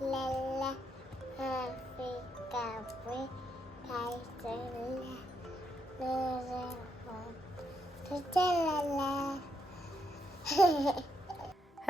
la la phi cà phê thái sơ la la la thế la la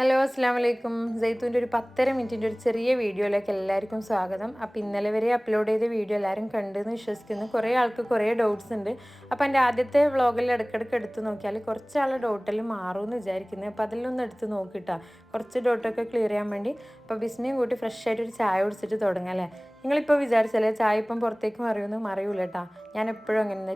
hello അസ്സാം വലൈക്കും ജയ്ത്തൂന്റെ ഒരു പത്തര മിനിറ്റിന്റെ ഒരു ചെറിയ വീഡിയോയിലേക്ക് എല്ലാവർക്കും സ്വാഗതം. അപ്പോൾ ഇന്നലെ വരെ അപ്ലോഡ് ചെയ്ത വീഡിയോ എല്ലാവരും കണ്ടെന്ന് വിശ്വസിക്കുന്നു. കുറേ ആൾക്ക് കുറേ ഡൗട്ട്സ് ഉണ്ട്. അപ്പോൾ എന്റെ ആദ്യത്തെ വ്ളോഗിൽ ഇടയ്ക്കിടയ്ക്ക് എടുത്ത് നോക്കിയാൽ കുറച്ച് ആൾ ഡൗട്ടിൽ മാറുമെന്ന് വിചാരിക്കുന്നത് അപ്പോൾ അതിലൊന്ന് എടുത്ത് നോക്കിട്ടാ. കുറച്ച് ഡൗട്ടൊക്കെ ക്ലിയർ ചെയ്യാൻ വേണ്ടി അപ്പോൾ ബിസിനെയും കൂട്ടി ഫ്രഷ് ആയിട്ട് ഒരു ചായ കുടിച്ചിട്ട് തുടങ്ങാം അല്ലേ? നിങ്ങളിപ്പോൾ വിചാരിച്ചല്ലേ ചായ ഇപ്പം പുറത്തേക്ക് മറിയുമെന്ന് മറിയൂല കേട്ടാ ഞാൻ എപ്പോഴും അങ്ങനെ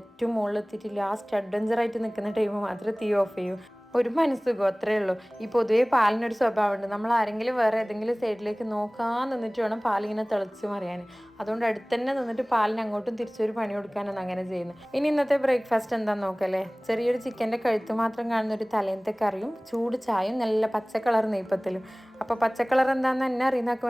ഏറ്റവും മുകളിൽ എത്തിയിട്ട് ലാസ്റ്റ് അഡ്വഞ്ചറായിട്ട് നിൽക്കുന്ന ടൈം മാത്രമേ തീ ഓഫ് ചെയ്യൂ. ഒരു മനസ്സുഖം അത്രേ ഉള്ളൂ. ഈ പൊതുവേ പാലിനൊരു സ്വഭാവമുണ്ട്. നമ്മൾ ആരെങ്കിലും വേറെ ഏതെങ്കിലും സൈഡിലേക്ക് നോക്കാൻ നിന്നിട്ട് വേണം പാലിങ്ങനെ തിളച്ച് മറിയാൻ. അതുകൊണ്ട് അടുത്തന്നെ നിന്നിട്ട് പാലിന് അങ്ങോട്ടും തിരിച്ചൊരു പണി കൊടുക്കാനാണ് അങ്ങനെ ചെയ്യുന്നത്. ഇനി ഇന്നത്തെ ബ്രേക്ക്ഫാസ്റ്റ് എന്താ നോക്കല്ലേ? ചെറിയൊരു ചിക്കന്റെ കഴുത്ത് മാത്രം കാണുന്ന ഒരു തലേന്നത്തെ കറിയും ചൂട് ചായയും നല്ല പച്ച കളർ നെയ്പ്പത്തിലും അപ്പോൾ പച്ച കളർ എന്താണെന്ന് എന്നെ അറിയുന്നതൊക്കെ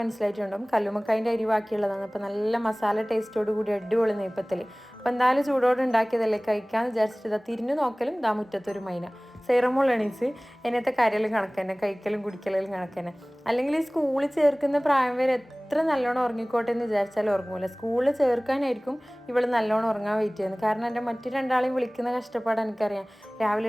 മനസ്സിലായിട്ടുണ്ടാവും. കല്ലുമക്കായിന്റെ അരി ബാക്കിയുള്ളതാണ്. അപ്പോൾ നല്ല മസാല ടേസ്റ്റോട് കൂടി അടിപൊളി നെയ്പ്പത്തിൽ അപ്പോൾ എന്തായാലും ചൂടോടെ ഉണ്ടാക്കിയതല്ലേ കഴിക്കാമെന്ന് വിചാരിച്ചിട്ട് തിരിഞ്ഞു നോക്കലും ഇതാ മുറ്റത്തൊരു മൈന. സൈറമോൾ എണീച്ച് എന്നത്തെ കാര്യമെല്ലാം കണക്ക് തന്നെ കഴിക്കലും കുടിക്കലും കണക്ക് തന്നെ അല്ലെങ്കിൽ ഈ സ്കൂളിൽ ചേർക്കുന്ന പ്രായം വരെ എത്ര നല്ലോണം ഉറങ്ങിക്കോട്ടെ എന്ന് വിചാരിച്ചാലും ഉറങ്ങൂല. സ്കൂളിൽ ചേർക്കാനായിരിക്കും ഇവൾ നല്ലോണം ഉറങ്ങാൻ വെയിറ്റ് ചെയ്യുന്നത്. കാരണം എന്റെ മറ്റു രണ്ടാളെയും വിളിക്കുന്ന കഷ്ടപ്പാട് എനിക്കറിയാം. രാവിലെ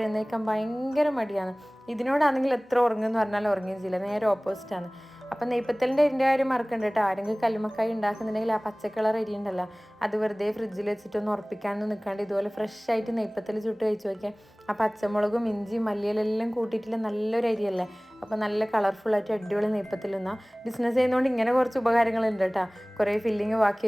എഴുന്നേൽക്കാൻ ഭയങ്കര മടിയാണ്. ഇതിനോടാണെങ്കിൽ എത്ര ഉറങ്ങുമെന്ന് പറഞ്ഞാൽ ഉറങ്ങുകയും ചെയ്യില്ല. നേരെ ഓപ്പോസിറ്റാണ് അപ്പം നെയ്പ്പത്തലിന്റെ അരിന്റെ കാര്യം മറക്കണ്ട കേട്ടോ ആരെങ്കിലും കല്ലുമക്കായി ഉണ്ടാക്കുന്നുണ്ടെങ്കിൽ ആ പച്ചക്കളർ കളർ അരി ഉണ്ടല്ലോ അത് വെറുതെ ഫ്രിഡ്ജിൽ വെച്ചിട്ടൊന്ന് ഉറപ്പിക്കാനൊന്നും നിൽക്കാണ്ട് ഇതുപോലെ ഫ്രഷ് ആയിട്ട് നെയ്പ്പത്തൽ ചുട്ട് കഴിച്ച് നോക്കിയാൽ ആ പച്ചമുളകും ഇഞ്ചിയും മല്ലിയിലെല്ലാം കൂട്ടിയിട്ടുള്ള നല്ലൊരു അരിയല്ലേ? അപ്പോൾ നല്ല കളർഫുള്ളായിട്ട് അടിപൊളി നെയ്പ്പത്തിൽ നിന്നാൽ ബിസിനസ് ചെയ്യുന്നതുകൊണ്ട് ഇങ്ങനെ കുറച്ച് ഉപകാരങ്ങളുണ്ട് കേട്ടോ കുറേ ഫില്ലിങ് ബാക്കി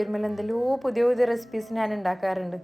വരുമ്പോൾ എന്തെല്ലോ പുതിയ പുതിയ റെസിപ്പീസ് ഞാൻ ഉണ്ടാക്കാറുണ്ട്.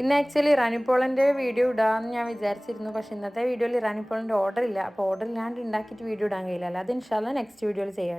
ഇന്ന് ആക്ച്വലി റാനിപ്പോളന്റെ വീഡിയോ ഇടാമെന്ന് ഞാൻ വിചാരിച്ചിരുന്നു. പക്ഷേ ഇന്നത്തെ വീഡിയോയിൽ റാനിപ്പോളിന്റെ ഓർഡർ ഇല്ല. അപ്പോൾ ഓർഡർ ഇല്ലാണ്ട് ഉണ്ടാക്കിയിട്ട് വീഡിയോ ഇടാൻ കഴിയില്ല. അത് ഇൻഷാല്ല നെക്സ്റ്റ് വീഡിയോയിൽ ചെയ്യാം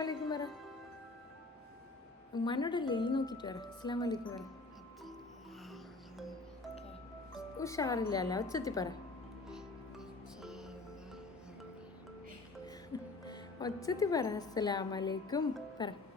വലൈക്കും പറ. പറ. അസ്സാം വലൈക്കും പറ. അല്ല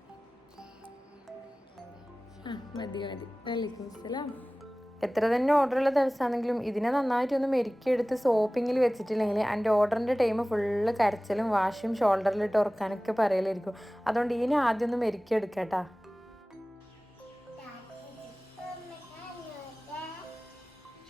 എത്ര തന്നെ ഉള്ള ദിവസമാണെങ്കിലും ഇതിനെ നന്നായിട്ട് നന്നായിട്ടൊന്ന് മെരുക്കിയെടുത്ത് സോപ്പിങ്ങിൽ വെച്ചിട്ടില്ലെങ്കിൽ എന്റെ ഓർഡറിന്റെ ടൈം ഫുള്ള് കരച്ചിലും വാഷും ഷോൾഡറിലിട്ട് ഉറക്കാനൊക്കെ പറയലായിരിക്കും. അതുകൊണ്ട് ഇതിനെ ആദ്യം ഒന്ന് മെരുക്കിയെടുക്കട്ടാ.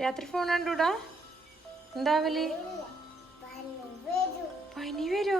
രാത്രി ഫോൺ കണ്ടൂടാ? എന്താവൽ പനി വരൂ.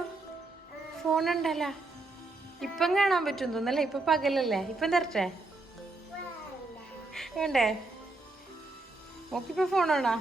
ഫോൺ ഉണ്ടല്ല ഇപ്പം കാണാൻ പറ്റും തോന്നല്ലേ ഇപ്പൊ പകലല്ലേ? ഇപ്പം തരട്ടെ? വേണ്ടേ? നോക്കിപ്പോ ഫോണാണോ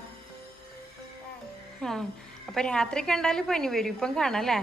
ആ അപ്പൊ രാത്രി കണ്ടാലും പനി വരും. ഇപ്പം കാണാല്ലേ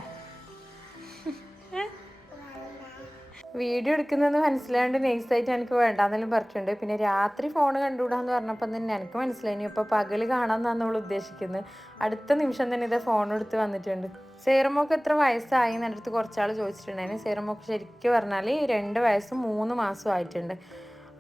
വീഡിയോ എടുക്കുന്നത് മനസ്സിലായതുകൊണ്ട് ആയിട്ട് എനിക്ക് വേണ്ടാന്നെല്ലാം പറഞ്ഞിട്ടുണ്ട്. പിന്നെ രാത്രി ഫോൺ കണ്ടുകൂടാന്ന് പറഞ്ഞപ്പോൾ തന്നെ എനിക്ക് മനസ്സിലായി. ഇപ്പോൾ പകൽ കാണാമെന്നാണ് നമ്മൾ ഉദ്ദേശിക്കുന്നത് അടുത്ത നിമിഷം തന്നെ ഇതേ ഫോൺ എടുത്ത് വന്നിട്ടുണ്ട്. സേറമോക്ക് എത്ര വയസ്സായി എന്നടുത്ത് കുറച്ചാൾ ചോദിച്ചിട്ടുണ്ടായിരുന്നു. സേറമോക്ക് ശരിക്കും പറഞ്ഞാൽ രണ്ട് വയസ്സും മൂന്ന് മാസവും ആയിട്ടുണ്ട്.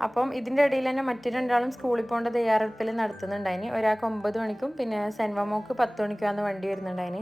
അപ്പം ഇതിന്റെ ഇടയിൽ തന്നെ മറ്റു രണ്ടാളും സ്കൂളിൽ പോകേണ്ട തയ്യാറെടുപ്പിൽ നടത്തുന്നുണ്ടായിന്. ഒരാൾക്ക് ഒമ്പത് മണിക്കും പിന്നെ സെൻവമോക്ക് പത്ത് മണിക്കുമാണ് വണ്ടി വരുന്നുണ്ടായിന്.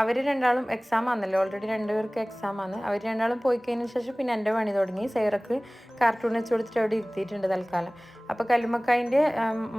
അവർ രണ്ടാളും എക്സാം ആണല്ലോ ഓൾറെഡി രണ്ടുപേർക്ക് എക്സാം ആണ്. അവർ രണ്ടാളും പോയി കഴിഞ്ഞ ശേഷം പിന്നെ എന്റെ പണി തുടങ്ങി. സൈറക്ക് കാർട്ടൂൺ വെച്ച് കൊടുത്തിട്ട് അവിടെ ഇരുത്തിയിട്ടുണ്ട് തൽക്കാലം. അപ്പോൾ കല്ലുമക്കായിന്റെ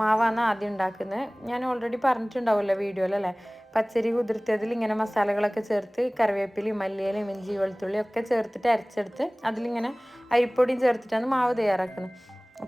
മാവാണ് ആദ്യം ഉണ്ടാക്കുന്നത്. ഞാൻ ഓൾറെഡി പറഞ്ഞിട്ടുണ്ടാവുമല്ലോ വീഡിയോയിലല്ലേ പച്ചരി കുതിർത്തതിൽ ഇങ്ങനെ മസാലകളൊക്കെ ചേർത്ത് കറിവേപ്പിലയും മല്ലിയിലും ഇഞ്ചി വെളുത്തുള്ളി ഒക്കെ ചേർത്തിട്ട് അരച്ചെടുത്ത് അതിലിങ്ങനെ അരിപ്പൊടിയും ചേർത്തിട്ടാണ് മാവ് തയ്യാറാക്കുന്നത്.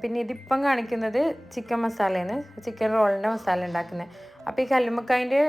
പിന്നെ ഇതിപ്പം കാണിക്കുന്നത് ചിക്കൻ മസാലയാണ്. ചിക്കൻ റോളിന്റെ മസാല ഉണ്ടാക്കുന്നത്. അപ്പോൾ ഈ കല്ലുമ്മക്കായന്റെ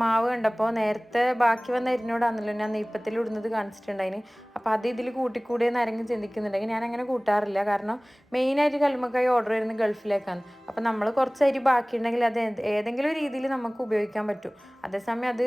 മാവ് കണ്ടപ്പോൾ നേരത്തെ ബാക്കി വന്ന അരിനോടാണല്ലോ ഞാൻ നെയ്പ്പത്തിൽ ഇടുന്നത് കാണിച്ചിട്ടുണ്ടായിന്. അപ്പോൾ അത് ഇതിൽ കൂട്ടിക്കൂടിയെന്ന് ആരെങ്കിലും ചിന്തിക്കുന്നുണ്ടെങ്കിൽ ഞാൻ അങ്ങനെ കൂട്ടാറില്ല. കാരണം മെയിനായിട്ട് കല്ലുമ്മക്കായ ഓർഡർ വരുന്നത് ഗൾഫിലേക്കാണ്. അപ്പോൾ നമ്മൾ കുറച്ച് അരി ബാക്കിയുണ്ടെങ്കിൽ അത് ഏത് ഏതെങ്കിലും രീതിയിൽ നമുക്ക് ഉപയോഗിക്കാൻ പറ്റും. അതേസമയം അത്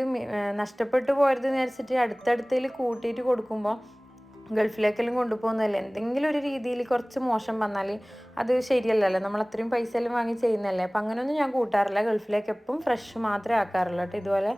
നഷ്ടപ്പെട്ടു പോയത് എന്ന് വിചാരിച്ചിട്ട് അടുത്തടുത്തതിൽ കൂട്ടിയിട്ട് കൊടുക്കുമ്പോൾ ഗൾഫിലേക്കെല്ലാം കൊണ്ടുപോകുന്നതല്ലേ? എന്തെങ്കിലും ഒരു രീതിയിൽ കുറച്ച് മോശം വന്നാൽ അത് ശരിയല്ലല്ലോ. നമ്മൾ അത്രയും പൈസ എല്ലാം വാങ്ങി ചെയ്യുന്നതല്ലേ? അപ്പം അങ്ങനെയൊന്നും ഞാൻ കൂട്ടാറില്ല. ഗൾഫിലേക്ക് എപ്പം ഫ്രഷ് മാത്രമേ ആക്കാറുള്ളൂ കേട്ടോ ഇതുപോലെ.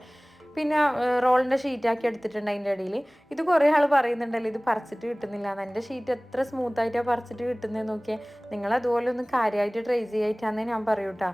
പിന്നെ റോളിന്റെ ഷീറ്റാക്കി എടുത്തിട്ടുണ്ട് അതിന്റെ ഇടയിൽ ഇത് കുറേ ആൾ പറയുന്നുണ്ടല്ലോ ഇത് പറിച്ചിട്ട് കിട്ടുന്നില്ല എന്ന്. എന്റെ ഷീറ്റ് എത്ര സ്മൂത്തായിട്ടാണ് പറിച്ചിട്ട് കിട്ടുന്നത് നോക്കിയാൽ നിങ്ങൾ അതുപോലെ ഒന്ന് കാര്യമായിട്ട് ട്രൈ ചെയ്യായിട്ടാന്നേ ഞാൻ പറയൂട്ടാ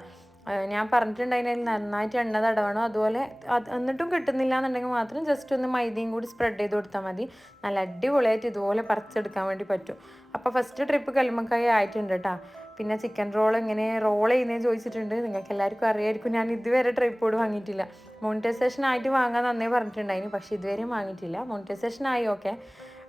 ഞാൻ പറഞ്ഞിട്ടുണ്ടായിരുന്നതിൽ നന്നായിട്ട് എണ്ണ തടവണം. അതുപോലെ അത് എന്നിട്ടും കിട്ടുന്നില്ല എന്നുണ്ടെങ്കിൽ മാത്രം ജസ്റ്റ് ഒന്ന് മൈദയും കൂടി സ്പ്രെഡ് ചെയ്ത് കൊടുത്താൽ മതി. നല്ല അടിപൊളിയായിട്ട് ഇതുപോലെ പറിച്ചെടുക്കാൻ വേണ്ടി പറ്റും. അപ്പോൾ ഫസ്റ്റ് ട്രിപ്പ് കല്ലുമ്മക്കായി ആയിട്ടുണ്ട് കേട്ടോ പിന്നെ ചിക്കൻ റോൾ എങ്ങനെ റോൾ ചെയ്യുന്നതെന്ന് ചോദിച്ചിട്ടുണ്ട്. നിങ്ങൾക്ക് എല്ലാവർക്കും അറിയായിരിക്കും. ഞാൻ ഇതുവരെ ട്രൈപ്പോഡ് വാങ്ങിയിട്ടില്ല. മോണിറ്റൈസേഷൻ ആയിട്ട് വാങ്ങാൻ നന്നേ പറഞ്ഞിട്ടുണ്ടായിരുന്നു പക്ഷേ ഇതുവരെയും വാങ്ങിയിട്ടില്ല. മോണിറ്റൈസേഷൻ ആയി ഓക്കെ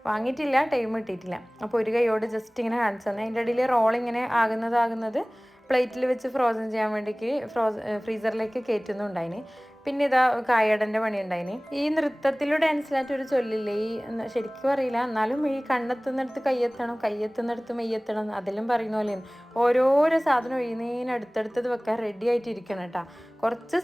വാങ്ങിയിട്ടില്ല ടൈം കിട്ടിയിട്ടില്ല. അപ്പോൾ ഒരു കൈയോട് ജസ്റ്റ് ഇങ്ങനെ കാണിച്ചു തന്നെ. അതിന്റെ ഇടയിൽ റോൾ ഇങ്ങനെ ആകുന്നതാകുന്നത് പ്ലേറ്റിൽ വെച്ച് ഫ്രോസൺ ചെയ്യാൻ വേണ്ടിക്ക് ഫ്രോസ് ഫ്രീസറിലേക്ക് കയറ്റുന്നുണ്ടായിന് പിന്നെ ഇതാ കായടന്റെ പണി ഉണ്ടായിന് ഈ നൃത്തത്തിലൂടെ ഡാൻസിലായിട്ട് ഒരു ചൊല്ലില്ലേ? ഈ ശരിക്കും അറിയില്ല. എന്നാലും ഈ കണ്ണെത്തുന്നിടത്ത് കയ്യെത്തണം കയ്യെത്തുന്നിടത്ത് മെയ്യെത്തണം അതിലും പറയുന്ന പോലെ ഓരോരോ സാധനം ഒഴിയുന്നതിന് അടുത്തടുത്തത് വെക്കാൻ റെഡി ആയിട്ട് ഇരിക്കണം കേട്ടോ. കുറച്ച്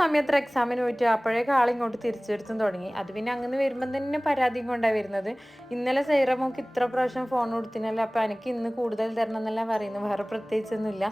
സമയത്ത് എക്സാമിന് പോയിട്ട് അപ്പോഴേക്ക് ആളിങ്ങോട്ട് തിരിച്ചു വരുത്തും തുടങ്ങി. അത് പിന്നെ അങ്ങനെ വരുമ്പം തന്നെ പരാതിയും കൊണ്ടാണ് വരുന്നത്. ഇന്നലെ സൈറമോക്ക് ഇത്ര പ്രാവശ്യം ഫോൺ കൊടുത്തിനല്ലേ? അപ്പം എനിക്ക് ഇന്ന് കൂടുതൽ തരണം എന്നല്ല പറയുന്നു വേറെ പ്രത്യേകിച്ചൊന്നുമില്ല.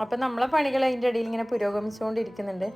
അപ്പം നമ്മളെ പണികൾ അതിന്റെ ഇടയിൽ ഇങ്ങനെ പുരോഗമിച്ചുകൊണ്ടിരിക്കുന്നുണ്ട്.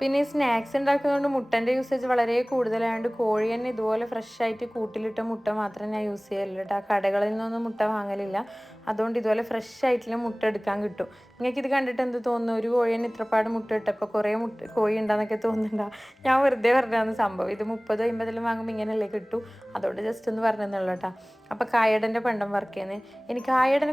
പിന്നെ ഈ സ്നാക്സ് ഉണ്ടാക്കുന്നതുകൊണ്ട് മുട്ടന്റെ യൂസേജ് വളരെ കൂടുതലായതുകൊണ്ട് കോഴി തന്നെ ഇതുപോലെ ഫ്രഷ് ആയിട്ട് കൂട്ടിലിട്ട മുട്ട മാത്രമേ ഞാൻ യൂസ് ചെയ്യലുള്ളൂ കേട്ടോ കടകളിൽ നിന്നൊന്നും മുട്ട വാങ്ങലില്ല. അതുകൊണ്ട് ഇതുപോലെ ഫ്രഷ് ആയിട്ടുള്ള മുട്ട എടുക്കാൻ കിട്ടും. നിങ്ങൾക്ക് ഇത് കണ്ടിട്ട് എന്ത് തോന്നുന്നു? ഒരു കോഴിന് ഇത്രപാട് മുട്ട ഇട്ടപ്പോൾ കുറേ മുട്ട കോഴി ഉണ്ടാന്നൊക്കെ തോന്നുന്നുണ്ട? ഞാൻ വെറുതെ പറഞ്ഞതാണ് സംഭവം. ഇത് മുപ്പത് അമ്പതിലും വാങ്ങുമ്പോൾ ഇങ്ങനെയല്ലേ കിട്ടൂ? അതുകൊണ്ട് ജസ്റ്റ് ഒന്ന് പറഞ്ഞെന്നുള്ളൂ കേട്ടോ. അപ്പോൾ കായടന്റെ പണ്ടം വർക്ക് ചെയ്യുന്നത് എനിക്ക് കായടനെ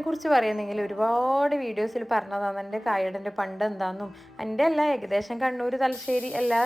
കുറിച്ച് പറയുന്നെങ്കിൽ ഒരുപാട് വീഡിയോസിൽ പറഞ്ഞതാണ്. എന്റെ കായടന്റെ പണ്ട് എന്താണെന്നും എന്റെ അല്ല ഏകദേശം കണ്ണൂർ തലശ്ശേരി എല്ലാ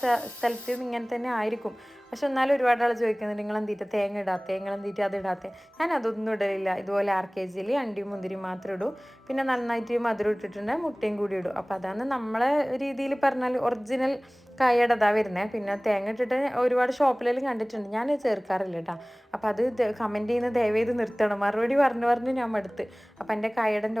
സ്ഥലത്തും ഇങ്ങനെ തന്നെ ആയിരിക്കും. പക്ഷെ എന്നാലും ഒരുപാട് ആൾ ചോദിക്കുന്നുണ്ട് നിങ്ങൾ എന്തിട്ട് തേങ്ങ ഇടാത്ത തേങ്ങ എന്തിട്ട് അത് ഇടാത്ത? ഞാൻ അതൊന്നും ഇടലില്ല. ഇതുപോലെ ആർ കെ ജിയിൽ അണ്ടിയും മുന്തിരി മാത്രം ഇടും. പിന്നെ നന്നായിട്ട് മധുരം ഇട്ടിട്ടുണ്ട് മുട്ടയും കൂടി ഇടും. അപ്പോൾ അതാണ് നമ്മളെ രീതിയിൽ പറഞ്ഞാൽ ഒറിജിനൽ കായയുടെ അതാ വരുന്നത് പിന്നെ തേങ്ങ ഇട്ടിട്ട് ഒരുപാട് ഷോപ്പിലെല്ലാം കണ്ടിട്ടുണ്ട്. ഞാൻ ചേർക്കാറില്ല കേട്ടോ. അപ്പോൾ അത് കമന്റ് ചെയ്യുന്ന ദയവേത് നിർത്തണം. മറുപടി പറഞ്ഞു പറഞ്ഞു ഞാൻ എടുത്ത് അപ്പോൾ എന്റെ കായടന്റെ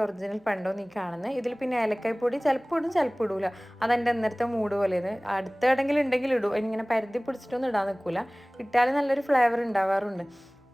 ഒറിജിനൽ പണ്ടോ നീ കാണുന്നത് ഇതിൽ പിന്നെ ഏലക്കായ പൊടി ചിലപ്പോൾ ഇടും ചിലപ്പോൾ ഇടൂല. അതെന്റെ ഇന്നത്തെ മൂട് പോലെയാണ്. അടുത്ത എവിടെയെങ്കിലും ഉണ്ടെങ്കിൽ ഇടും. ഇങ്ങനെ പരിധി പിടിച്ചിട്ടൊന്നും ഇടാൻ നിൽക്കൂല ഇട്ടാൽ നല്ലൊരു ഫ്ലേവർ ഉണ്ടാവാറുണ്ട്.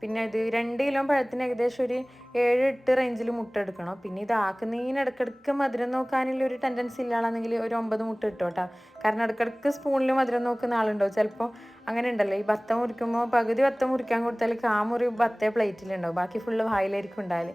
പിന്നെ ഇത് രണ്ട് കിലോ പഴത്തിന് ഏകദേശം ഒരു ഏഴ് എട്ട് റേഞ്ചിൽ മുട്ട എടുക്കണം. പിന്നെ ഇത് ആക്കുന്നതിന് ഇടയ്ക്കിടയ്ക്ക് മധുരം നോക്കാനുള്ള ഒരു ടെൻഡൻസി ഇല്ലാണെന്നെങ്കിൽ ഒരു ഒമ്പത് മുട്ട ഇട്ടോട്ടാ കാരണം ഇടയ്ക്കിടയ്ക്ക് സ്പൂണിൽ മധുരം നോക്കുന്ന ആളുണ്ടാവും ചിലപ്പോൾ അങ്ങനെ ഉണ്ടല്ലോ. ഈ ബത്ത മുറിക്കുമ്പോൾ പകുതി ബത്ത മുറിക്കാൻ കൊടുത്താൽ കാമുറി ബത്തേ പ്ലേറ്റിലുണ്ടാവും ബാക്കി ഫുള്ള് വായിലായിരിക്കും ഉണ്ടായാൽ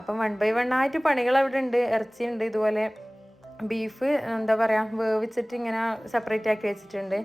അപ്പം വൺ ബൈ വൺ ആയിട്ട് പണികൾ അവിടെ ഉണ്ട്. ഇറച്ചിയുണ്ട് ഇതുപോലെ ബീഫ് എന്താ പറയുക വേവിച്ചിട്ട് ഇങ്ങനെ സെപ്പറേറ്റ് ആക്കി വെച്ചിട്ടുണ്ട്.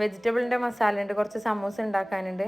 വെജിറ്റബിളിന്റെ മസാല ഉണ്ട് കുറച്ച് സമൂസ ഉണ്ടാക്കാനുണ്ട്.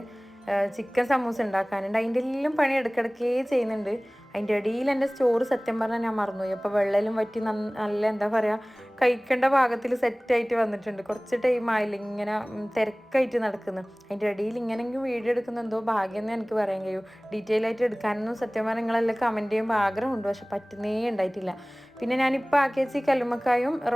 ചിക്കൻ സമൂസ ഉണ്ടാക്കാനുണ്ട്. അതിന്റെ എല്ലാം പണി ഇടയ്ക്കിടയ്ക്കേ ചെയ്യുന്നുണ്ട്. അതിന്റെ ഇടയിൽ എന്റെ സ്റ്റോറ് സത്യം പറഞ്ഞാൽ ഞാൻ മറന്നുപോയി. അപ്പോൾ വെള്ളലും വറ്റി നല്ല എന്താ പറയുക കഴിക്കേണ്ട പാകത്തിൽ സെറ്റായിട്ട് വന്നിട്ടുണ്ട്. കുറച്ച് ടൈം ആയില്ല ഇങ്ങനെ തിരക്കായിട്ട് നടക്കുന്നു. അതിന്റെ ഇടയിൽ ഇങ്ങനെയെങ്കിലും വീഡിയോ എടുക്കുന്ന എന്തോ ഭാഗ്യം എന്ന് എനിക്ക് പറയാൻ കഴിയും. ഡീറ്റെയിൽ ആയിട്ട് എടുക്കാനൊന്നും സത്യം പറഞ്ഞാൽ നിങ്ങളെല്ലാം കമന്റ് ചെയ്യുമ്പോൾ ആഗ്രഹമുണ്ട്. പക്ഷെ പറ്റുന്നേ ഉണ്ടായിട്ടില്ല. പിന്നെ ഞാനിപ്പോൾ ആക്കി വെച്ച കല്ലുമ്മക്കായും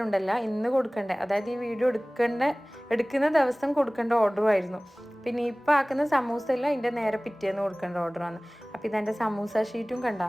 ഉണ്ടല്ല ഇന്ന് കൊടുക്കണ്ടേ? അതായത് ഈ വീഡിയോ എടുക്കേണ്ട എടുക്കുന്ന ദിവസം കൊടുക്കേണ്ട ഓർഡറും ആയിരുന്നു. പിന്നെ ഇപ്പം ആക്കുന്ന സമൂസ എല്ലാം അതിന്റെ നേരെ പിറ്റേന്ന് കൊടുക്കേണ്ട ഓർഡറാണ് അപ്പോൾ ഇതെന്റെ സമൂസ ഷീറ്റും കണ്ട.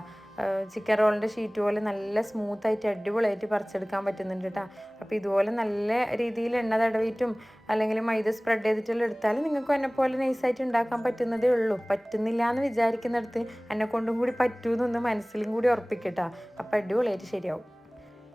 ചിക്കൻ റോളിന്റെ ഷീറ്റ് പോലെ നല്ല സ്മൂത്തായിട്ട് അടിപൊളിയായിട്ട് പറിച്ചെടുക്കാൻ പറ്റുന്നുണ്ട് കേട്ടോ അപ്പോൾ ഇതുപോലെ നല്ല രീതിയിൽ എണ്ണ തടവിയിട്ടും അല്ലെങ്കിൽ മൈദ സ്പ്രെഡ് ചെയ്തിട്ടെല്ലാം എടുത്താൽ നിങ്ങൾക്ക് എന്നെ പോലെ നൈസായിട്ട് ഉണ്ടാക്കാൻ പറ്റുന്നതേ ഉള്ളൂ. പറ്റുന്നില്ല എന്ന് വിചാരിക്കുന്നിടത്ത് എന്നെ കൊണ്ടും കൂടി പറ്റൂന്നൊന്ന് മനസ്സിലും കൂടി ഉറപ്പിക്കട്ടോ അപ്പോൾ അടിപൊളിയായിട്ട് ശരിയാവും.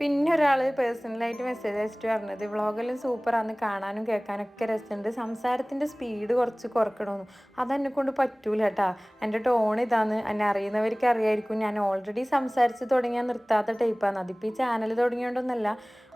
പിന്നെ ഒരാൾ പേഴ്സണലായിട്ട് മെസ്സേജ് അയച്ചിട്ട് പറഞ്ഞത് വ്ളോഗെല്ലാം സൂപ്പറാന്ന് കാണാനും കേൾക്കാനൊക്കെ രസമുണ്ട് സംസാരത്തിന്റെ സ്പീഡ് കുറച്ച് കുറക്കണമെന്ന് അതെന്നെ കൊണ്ട് പറ്റൂല കേട്ടാ എന്റെ ടോൺ ഇതാണ് എന്നെ അറിയുന്നവർക്ക് അറിയായിരിക്കും. ഞാൻ ഓൾറെഡി സംസാരിച്ച് തുടങ്ങിയാൽ നിർത്താത്ത ടൈപ്പാണ് അതിപ്പോൾ ഈ ചാനൽ തുടങ്ങിയോണ്ടൊന്നല്ല.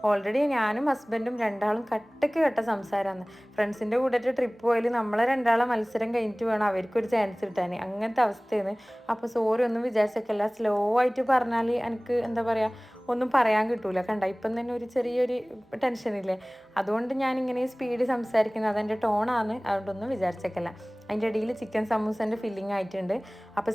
ഓൾറെഡി ഞാനും ഹസ്ബൻഡും രണ്ടാളും കട്ടക്ക് കെട്ട സംസാരമാണ് ഫ്രണ്ട്സിന്റെ കൂടെ ട്രിപ്പ് പോയാൽ നമ്മളെ രണ്ടാളെ മത്സരം കഴിഞ്ഞിട്ട് വേണം അവർക്കൊരു ചാൻസ് കിട്ടാൻ അങ്ങനത്തെ അവസ്ഥയാണ് അപ്പോൾ സോറി ഒന്നും വിചാരിച്ചേക്കല്ല. സ്ലോ ആയിട്ട് പറഞ്ഞാൽ എനിക്ക് എന്താ പറയുക ഒന്നും പറയാൻ കിട്ടൂല. കണ്ട? ഇപ്പം തന്നെ ഒരു ചെറിയൊരു ടെൻഷൻ ഇല്ലേ അതുകൊണ്ട് ഞാൻ ഇങ്ങനെ സ്പീഡ് സംസാരിക്കുന്നത്. അതെന്റെ ടോണാണ് അതുകൊണ്ടൊന്നും വിചാരിച്ചേക്കല്ല. അതിന്റെ ഇടയിൽ ചിക്കൻ സമൂസന്റെ ഫില്ലിംഗ് ആയിട്ടുണ്ട്. അപ്പോൾ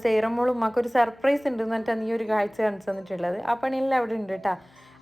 സേറമോൾ ഉമ്മക്കൊരു സർപ്രൈസ് ഉണ്ട് എന്നിട്ടാണ് ഈ ഒരു കാഴ്ച കാണിച്ചു തന്നിട്ടുള്ളത്. ആ പണിയെല്ലാം അവിടെ ഉണ്ട് കേട്ടോ.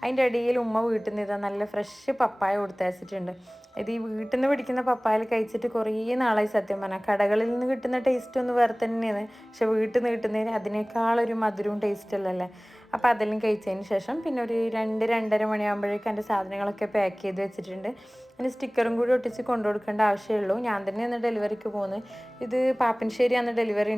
അതിന്റെ ഇടയിൽ ഉമ്മ വീട്ടിൽ നിന്ന് ഇതാ നല്ല ഫ്രഷ് പപ്പായ കൊടുത്തയച്ചിട്ടുണ്ട്. ഇത് ഈ വീട്ടിൽ നിന്ന് പിടിക്കുന്ന പപ്പായൽ കഴിച്ചിട്ട് കുറേ നാളായി സത്യം പറഞ്ഞാൽ കടകളിൽ നിന്ന് കിട്ടുന്ന ടേസ്റ്റ് ഒന്ന് വേറെ തന്നെയാണ്. പക്ഷെ വീട്ടിൽ നിന്ന് കിട്ടുന്നതിന് അതിനേക്കാളൊരു മധുരവും ടേസ്റ്റ് അല്ലല്ലേ? അപ്പോൾ അതെല്ലാം കഴിച്ചതിന് ശേഷം പിന്നെ ഒരു രണ്ട് രണ്ടര മണിയാകുമ്പോഴേക്കും എന്റെ സാധനങ്ങളൊക്കെ പാക്ക് ചെയ്ത് വെച്ചിട്ടുണ്ട്. അതിന് സ്റ്റിക്കറും കൂടി ഒട്ടിച്ച് കൊണ്ടു കൊടുക്കേണ്ട ആവശ്യമുള്ളൂ. ഞാൻ തന്നെയാണ് ഡെലിവറിക്ക് പോകുന്നത് ഇത് പാപ്പൻശ്ശേരിയാണ് ഡെലിവറി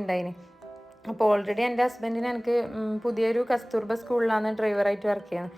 ഉണ്ടായിന്. അപ്പോൾ ഓൾറെഡി എന്റെ ഹസ്ബൻഡിന് എനിക്ക് പുതിയൊരു കസ്തൂർബ സ്കൂളിലാണ് ഡ്രൈവറായിട്ട് വർക്ക് ചെയ്യുന്നത്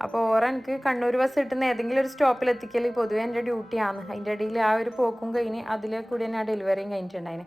അപ്പോൾ ഓറ എനിക്ക് കണ്ണൂർ ബസ് കിട്ടുന്ന ഏതെങ്കിലും ഒരു സ്റ്റോപ്പിൽ എത്തിക്കൽ പൊതുവേ എന്റെ ഡ്യൂട്ടിയാണ് അതിന്റെ ഇടയിൽ ആ ഒരു പോക്കും കഴിഞ്ഞ് അതിലെ കൂടി തന്നെ ആ ഡെലിവറിയും കഴിഞ്ഞിട്ടുണ്ടായിന്.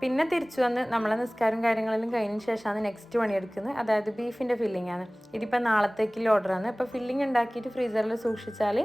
പിന്നെ തിരിച്ചു വന്ന് നമ്മളെ നിസ്കാരം കാര്യങ്ങളെല്ലാം കഴിഞ്ഞ ശേഷമാണ് നെക്സ്റ്റ് പണിയെടുക്കുന്നത്. അതായത് ബീഫിന്റെ ഫില്ലിംഗ് ആണ്. ഇതിപ്പോൾ നാളത്തേക്കുള്ള ഓർഡറാണ് അപ്പോൾ ഫില്ലിംഗ് ഉണ്ടാക്കിയിട്ട് ഫ്രീസറിൽ സൂക്ഷിച്ചാൽ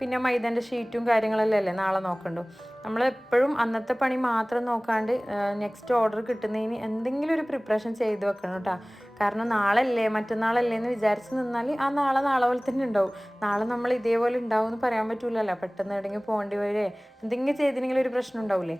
പിന്നെ മൈദന്റെ ഷീറ്റും കാര്യങ്ങളെല്ലാം അല്ലേ നാളെ നോക്കണ്ടോ. നമ്മൾ എപ്പോഴും അന്നത്തെ പണി മാത്രം നോക്കാണ്ട് നെക്സ്റ്റ് ഓർഡർ കിട്ടുന്നതിന് എന്തെങ്കിലും ഒരു പ്രിപ്പറേഷൻ ചെയ്ത് വെക്കണം കേട്ടോ. കാരണം നാളല്ലേ മറ്റന്നാളല്ലേ എന്ന് വിചാരിച്ച് നിന്നാൽ ആ നാളെ നാളെ പോലെ തന്നെ ഉണ്ടാവും. നാളെ നമ്മൾ ഇതേപോലെ ഉണ്ടാവും എന്ന് പറയാൻ പറ്റൂലല്ലോ. പെട്ടെന്ന് എവിടെയെങ്കിലും പോകേണ്ടി വരെ എന്തെങ്കിലും ചെയ്തിനെങ്കിലും ഒരു പ്രശ്നം ഉണ്ടാവില്ലേ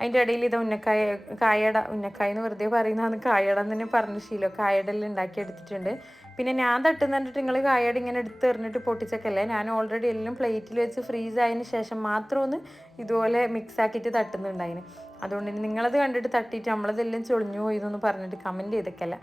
അതിന്റെ ഇടയിൽ ഇത് ഉന്നക്കായ കായട ഉന്നക്കായ എന്ന് വെറുതെ പറയുന്നതാണ്. കായട എന്ന് തന്നെ പറഞ്ഞ ശീലം. കായടെല്ലാം ഉണ്ടാക്കി എടുത്തിട്ടുണ്ട്. പിന്നെ ഞാൻ തട്ടുന്ന കണ്ടിട്ട് നിങ്ങൾ കായട ഇങ്ങനെ എടുത്ത് എറിഞ്ഞിട്ട് പൊട്ടിച്ചൊക്കെയല്ലേ ഞാൻ ഓൾറെഡി എല്ലാം പ്ലേറ്റിൽ വെച്ച് ഫ്രീസ് ആയതിന് ശേഷം മാത്രം ഒന്ന് ഇതുപോലെ മിക്സ് ആക്കിയിട്ട് തട്ടുന്നുണ്ടായിന്. അതുകൊണ്ട് നിങ്ങളത് കണ്ടിട്ട് തട്ടിയിട്ട് നമ്മളതെല്ലാം ചൊളിഞ്ഞു പോയി എന്നൊന്ന് പറഞ്ഞിട്ട് കമന്റ് ചെയ്തൊക്കെയല്ല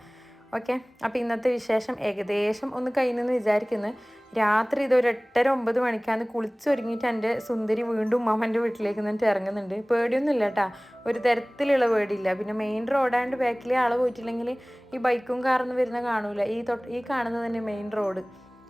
ഓക്കെ. അപ്പോൾ ഇന്നത്തെ വിശേഷം ഏകദേശം ഒന്ന് കഴിഞ്ഞെന്ന് വിചാരിക്കുന്നു. രാത്രി ഇത് ഒരു എട്ടര ഒമ്പത് മണിക്കാണ് കുളിച്ചൊരുങ്ങിയിട്ട് എന്റെ സുന്ദരി വീണ്ടും ഉമ്മാമന്റെ വീട്ടിലേക്ക് നിന്നിട്ട് ഇറങ്ങുന്നുണ്ട്. പേടിയൊന്നുമില്ല കേട്ടാ. ഒരു തരത്തിലുള്ള പേടിയില്ല. പിന്നെ മെയിൻ റോഡായതുകൊണ്ട് ബാക്കിൽ ആൾ പോയിട്ടില്ലെങ്കിൽ ഈ ബൈക്കും കാറൊന്നും വരുന്ന കാണൂല. ഈ തൊട്ട് ഈ കാണുന്നത് തന്നെ മെയിൻ റോഡ്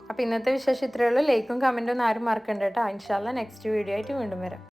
അപ്പോൾ ഇന്നത്തെ വിശേഷം ഇത്രയേ ഉള്ളൂ. ലൈക്കും ഒന്നും ആരും മറക്കണ്ട കേട്ടോ. ഇൻഷാല്ല നെക്സ്റ്റ് വീഡിയോ ആയിട്ട് വീണ്ടും വരാം.